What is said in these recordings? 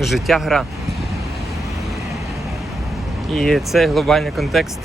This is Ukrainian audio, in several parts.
життя гра. І цей глобальний контекст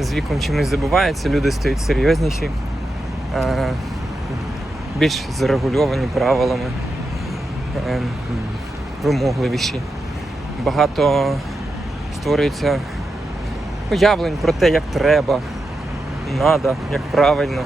з віком чимось забувається, люди стають серйозніші, е, більш зарегульовані правилами, е, вимогливіші. Багато створюється уявлень про те, як треба, надо, як правильно.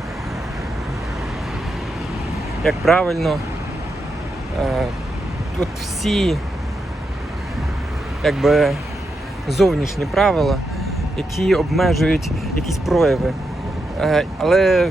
Як правильно, е, от всі якби зовнішні правила, які обмежують якісь прояви. Е, але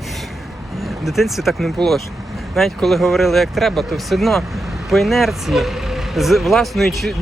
в дитинстві так не було ж. Навіть коли говорили як треба, то все одно по інерції з власної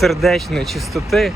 сердечної чистоти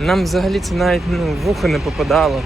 нам взагалі це навіть ну, в не попадало,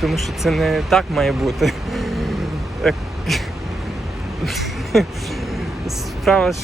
тому що це не так має бути. Справа ж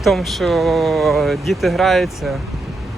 в тому, що діти граються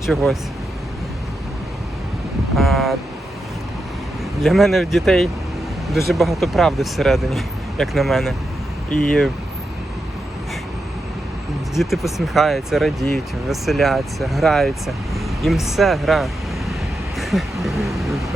чогось. А для мене в дітей дуже багато правди всередині, як на мене. І діти посміхаються, радіють, веселяться, граються. Їм все гра.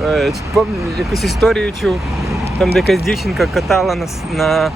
Е, пам'ятаю, Якусь історію чув, там де якась дівчинка катала на, с- на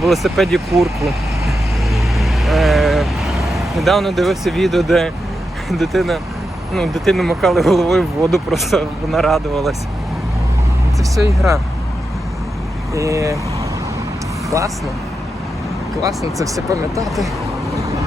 велосипеді курку. Е, недавно дивився відео, де дитина, ну, дитину макали головою в воду, просто вона радувалась. Це все ігра. І класно. Класно це все пам'ятати,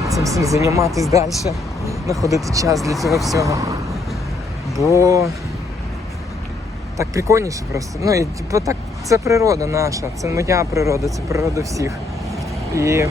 цим всім займатися далі, знаходити час для цього всього. Бо так прикольніше просто. Ну і типу так, це природа наша, це моя природа, це природа всіх. І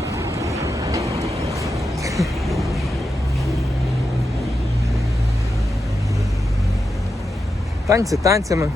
танці танцями,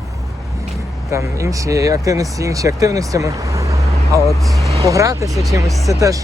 там інші активності, інші активностями. А от погратися чимось це теж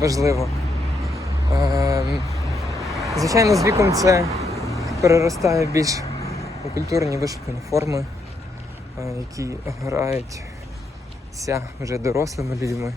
важливо. Ем, Звичайно, з віком це переростає більш у культурні вишукані форми, які граються вже дорослими людьми.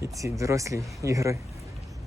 І ці дорослі ігри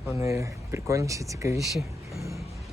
вони прикольніші, цікавіші.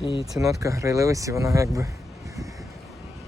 І ця нотка грайливості, вона якби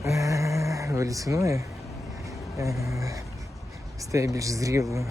е, еволюціонує, е, стає більш зрілою.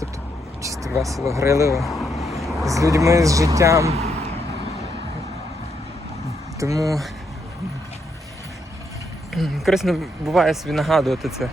Тобто чисто весело, грайливо. З людьми, з життям. Тому корисно буває собі нагадувати це.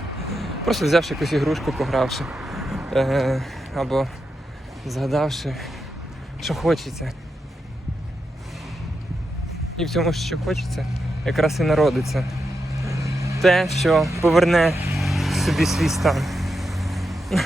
Просто взявши якусь ігрушку, погравши. Е, або згадавши, що хочеться. І в цьому, що хочеться, якраз і народиться. Те, що поверне собі свій стан.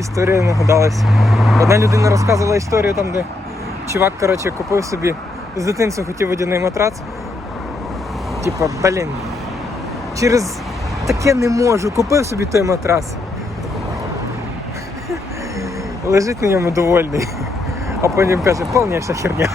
Історія нагадалась. Одна людина розказувала історію там, де чувак, коротше, купив собі з дитинства хотів водяний матрац. Типа, блін, через таке не можу, купив собі той матрас. Лежить на ньому довольний. А потім каже, повніша херня.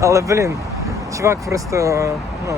Але блін, чувак просто ну,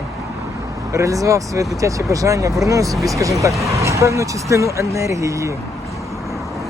реалізував своє дитяче бажання, вернув собі, скажімо так, певну частину енергії.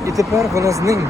І тепер вона з ним.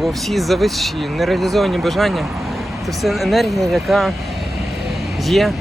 Бо всі завищі, нереалізовані бажання це все енергія, яка є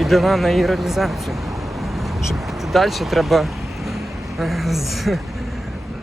і дана на її реалізацію. Щоб піти далі, треба е,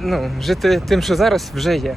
ну, жити тим, що зараз вже є.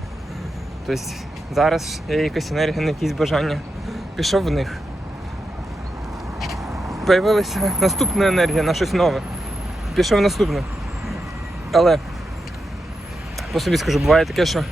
Тобто зараз є якась енергія на якісь бажання. Пішов в них. Появилася наступна енергія на щось нове. Пішов наступне. Але по собі скажу, буває таке, що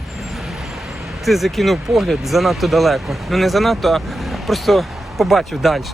ти закинув погляд занадто далеко. Ну не занадто, а просто побачив далі.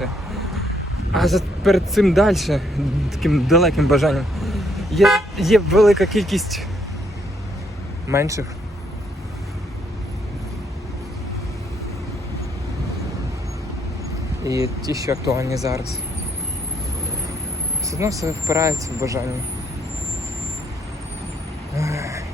А за, перед цим далі, таким далеким бажанням, є, є велика кількість менших. І ті, що актуальні зараз. Все одно все впирається в бажання.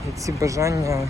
І ці бажання,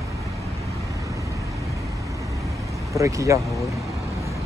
про які я говорю,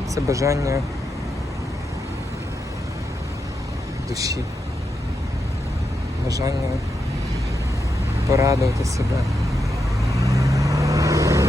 це бажання душі. бажання порадувати себе.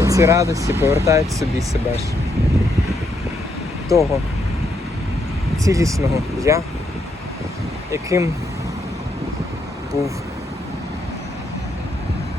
І ці радості повертають собі себе ж. Того цілісного я, яким був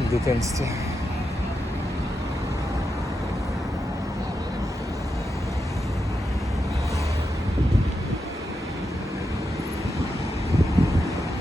в дитинстві.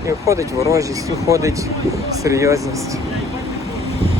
І уходить ворожість, уходить серйозність,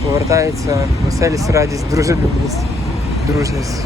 повертається веселість, радість, дружелюбність, дружність.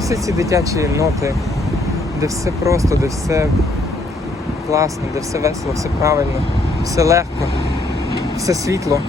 Всі ці дитячі ноти, де все просто, де все класно, де все весело, все правильно, все легко, все світло.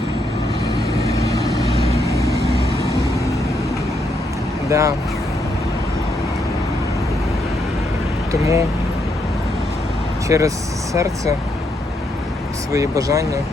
Да. Тому через серце свої бажання,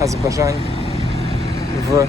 а з бажань в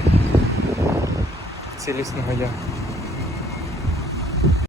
цілісного я.